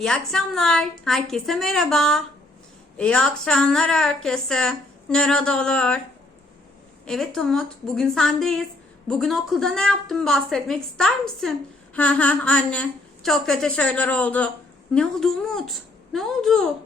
İyi akşamlar. Herkese merhaba. İyi akşamlar herkese. Neredeler? Evet Umut, bugün sendeyiz. Bugün okulda ne yaptın bahsetmek ister misin? Ha ha anne, çok kötü şeyler oldu. Ne oldu Umut? Ne oldu?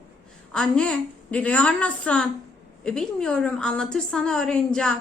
Anne, diliyor musun? E, bilmiyorum, anlatırsan öğreneceğim.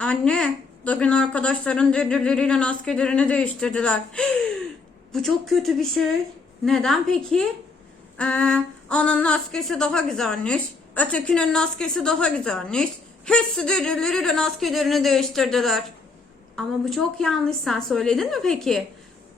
Anne, bugün arkadaşların birbirleriyle maskelerini değiştirdiler. Bu çok kötü bir şey. Neden peki? Ee, onun maskesi daha güzelmiş. Ötekinin maskesi daha güzelmiş. Hepsi birbirleriyle maskelerini değiştirdiler. Ama bu çok yanlış. Sen söyledin mi peki?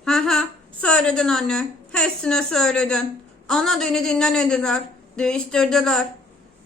Hı hı. Söyledin anne. Hepsine söyledin. Ana beni dinlemediler. Değiştirdiler.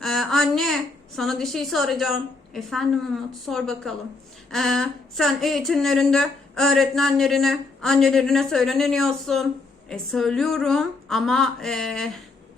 Ee, anne sana bir şey soracağım. Efendim Umut sor bakalım. Ee, sen eğitimlerinde öğretmenlerine, annelerine söyleniyorsun. E, söylüyorum ama e,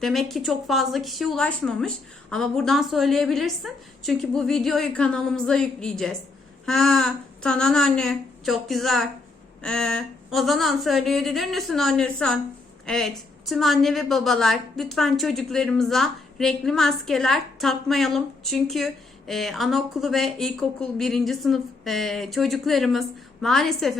demek ki çok fazla kişi ulaşmamış. Ama buradan söyleyebilirsin. Çünkü bu videoyu kanalımıza yükleyeceğiz. Ha, tamam anne. Çok güzel. Ee, o zaman söyleyebilir misin anne sen? Evet. Tüm anne ve babalar lütfen çocuklarımıza renkli maskeler takmayalım. Çünkü e, anaokulu ve ilkokul birinci sınıf e, çocuklarımız maalesef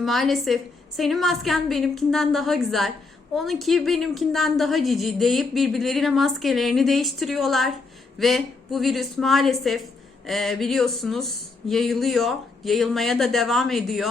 maalesef senin masken benimkinden daha güzel. Onunki benimkinden daha cici deyip birbirleriyle maskelerini değiştiriyorlar. Ve bu virüs maalesef e, biliyorsunuz yayılıyor. Yayılmaya da devam ediyor.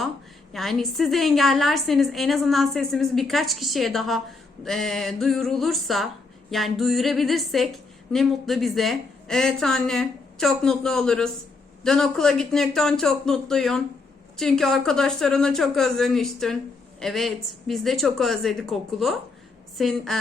Yani siz de engellerseniz en azından sesimiz birkaç kişiye daha e, duyurulursa yani duyurabilirsek ne mutlu bize. Evet anne çok mutlu oluruz. Dön okula gitmekten çok mutluyum. Çünkü arkadaşlarına çok özlemiştin. Evet biz de çok özledik okulu. Sen e,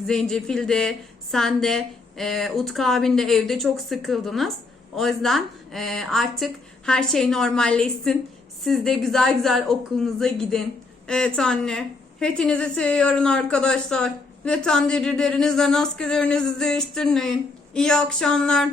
Zencefil de sen de e, Utku abin de evde çok sıkıldınız. O yüzden e, artık her şey normalleşsin. Siz de güzel güzel okulunuza gidin. Evet anne. Hepinizi seviyorum arkadaşlar. Lütfen birbirlerinizle maskelerinizi değiştirmeyin. İyi akşamlar.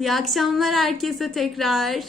İyi akşamlar herkese tekrar.